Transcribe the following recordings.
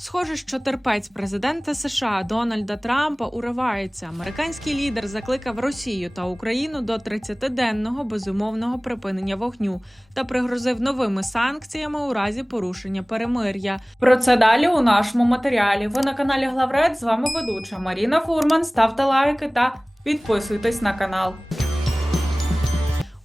Схоже, що терпець президента США Дональда Трампа уривається. Американський лідер закликав Росію та Україну до 30-денного безумовного припинення вогню та пригрозив новими санкціями у разі порушення перемир'я. Про це далі у нашому матеріалі. Ви на каналі Главред. З вами ведуча Маріна Фурман. Ставте лайки та підписуйтесь на канал.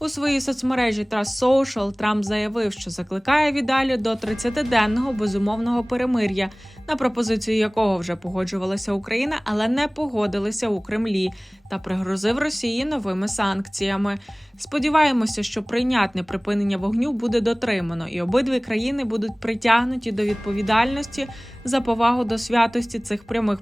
У своїй соцмережі Trust Social Трамп заявив, що закликає віддалі до 30-денного безумовного перемир'я, на пропозицію якого вже погоджувалася Україна, але не погодилися у Кремлі, та пригрозив Росії новими санкціями. Сподіваємося, що прийнятне припинення вогню буде дотримано, і обидві країни будуть притягнуті до відповідальності за повагу до святості цих прямих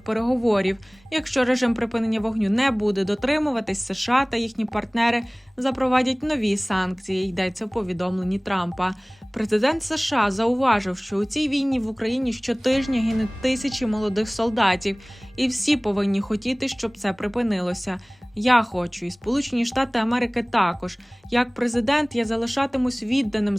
переговорів. Якщо режим припинення вогню не буде дотримуватись, США та їхні партнери запровадять нові санкції. Йдеться в повідомленні Трампа. Президент США зауважив, що у цій війні в Україні щотижня гинуть тисячі молодих солдатів, і всі повинні хотіти, щоб це припинилося. Я хочу, і Сполучені Штати Америки також. Як президент, я залишатимусь відданим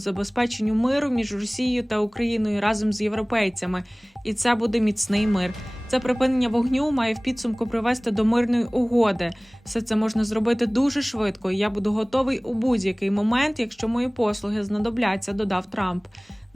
забезпеченню миру між Росією та Україною разом з європейцями, і це буде міцний мир. Це припинення вогню має в підсумку привести до мирної угоди. Все це можна зробити дуже швидко, і я буду готовий у будь-який момент, якщо мої послуги знадобляться, додав Трамп.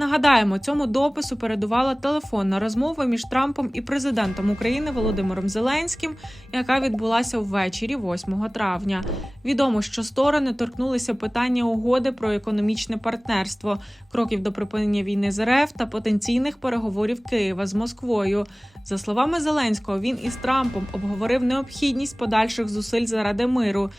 Нагадаємо, цьому допису передувала телефонна розмова між Трампом і президентом України Володимиром Зеленським, яка відбулася ввечері 8 травня. Відомо, що сторони торкнулися питання угоди про економічне партнерство, кроків до припинення війни з РФ та потенційних переговорів Києва з Москвою. За словами Зеленського, він із Трампом обговорив необхідність подальших зусиль заради миру,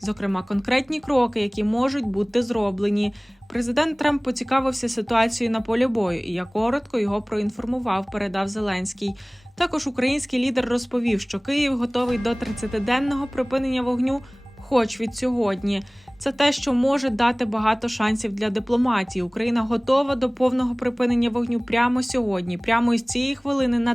зокрема конкретні кроки, які можуть бути зроблені. Президент Трамп поцікавився ситуацією на полі бою, і я коротко його проінформував, передав Зеленський. Також український лідер розповів, що Київ готовий до 30-денного припинення вогню, хоч від сьогодні. Це те, що може дати багато шансів для дипломатії. Україна готова до повного припинення вогню прямо сьогодні, прямо із цієї хвилини на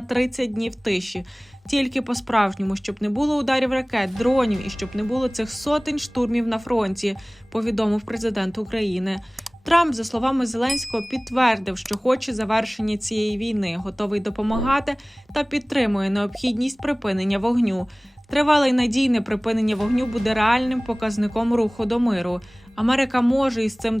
30 днів тиші. Тільки по-справжньому, щоб не було ударів ракет, дронів і щоб не було цих сотень штурмів на фронті, повідомив президент України. Трамп, за словами Зеленського, підтвердив, що хоче завершення цієї війни, готовий допомагати та підтримує необхідність припинення вогню. Тривале й надійне припинення вогню буде реальним показником руху до миру. Америка може із цим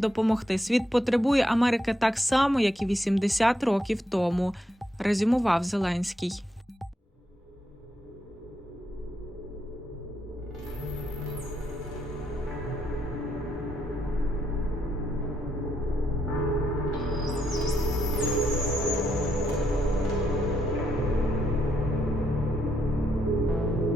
допомогти. Світ потребує Америки так само, як і 80 років тому. Резюмував Зеленський.